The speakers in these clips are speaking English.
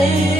day.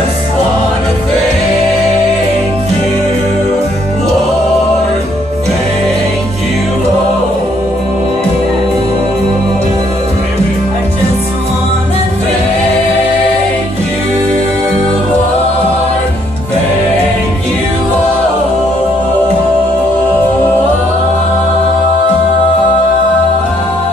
Jesus one.